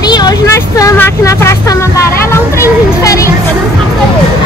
Galerinha, hoje nós estamos aqui na Praça Tamandaré, lá um trenzinho diferente, passeio.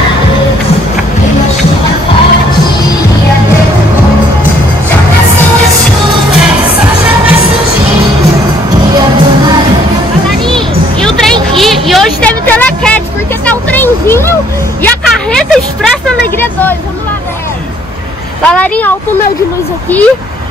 Galerinha, e o trem, e, hoje teve telequete, porque tá o trenzinho e a carreta Expresso Alegria 2, vamos lá ver. Galerinha, ó o túnel de luz aqui,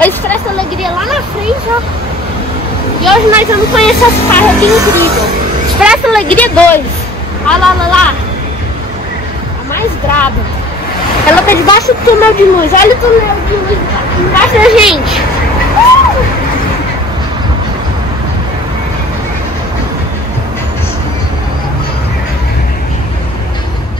a Expresso Alegria lá na frente, ó. E hoje nós vamos conhecer esse carro aqui incrível. Expresso Alegria 2. Olha lá, olha lá. A mais braba. Ela tá debaixo do túnel de luz. Olha o túnel de luz embaixo da gente. Uh!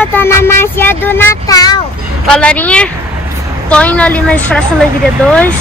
Eu tô na magia do Natal. Galerinha, tô indo ali na Expresso Alegria 2.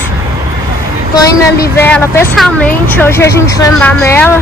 Tô indo ali ver ela pessoalmente. Hoje a gente vai andar nela.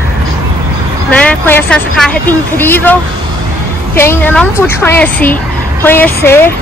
Né? Conhecer essa carreta incrível. Que ainda não pude conhecer. conhecer.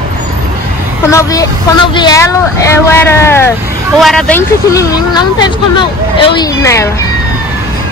Quando eu vi, quando eu vi ela, eu era, eu era bem pequenininho. Não teve como eu, eu ir nela.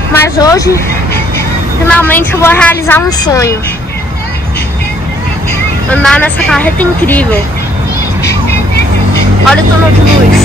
Mas hoje, finalmente eu vou realizar um sonho. Andar nessa carreta incrível. Olha o túnel de luz.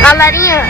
Galerinha,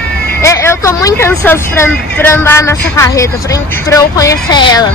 eu, eu tô muito ansioso pra, pra andar nessa carreta, pra, pra eu conhecer ela.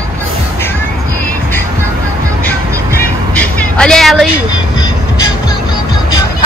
Olha ela aí.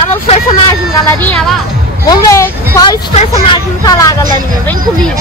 Olha os personagens, galerinha, lá. Vamos ver quais personagens tá lá, galerinha. Vem comigo.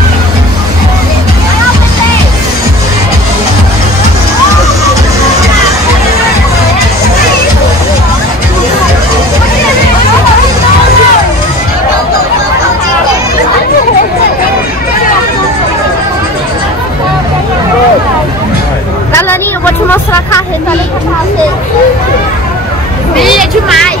去买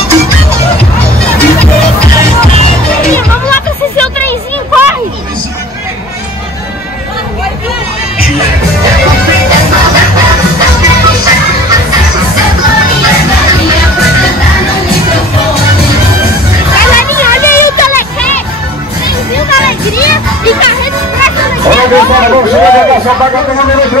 Chegar a nossa vaga número 3.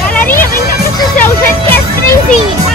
Galerinha, vem cá pra você o trenzinho é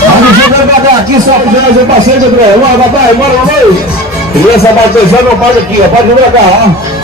Vamos articulado. chegar devagar aqui, só para fazer passeio, André. Bora, papai, bora, mamãe. Criança batizando, não pode aqui, ó. Pode vir pra cá, ó.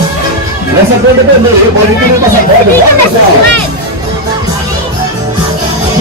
Essa coisa é vermelha, pode vir passaporte. Fica Bora, desses pessoal.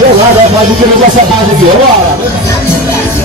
Lados. Sei lá, né? Pode vir no passaporte aqui, bora.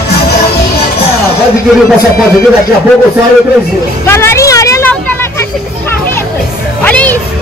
Ah, Pode vir no passaporte aqui, daqui a pouco sai o trenzinho. Galerinha, olha lá o telecaixa de carretas. Olha isso.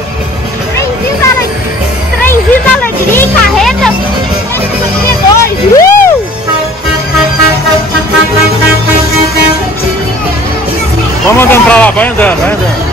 Trenzinho da. Trenzinho da alegria e carreta. Uh! Vamos andando pra lá, vai andando, vai andando.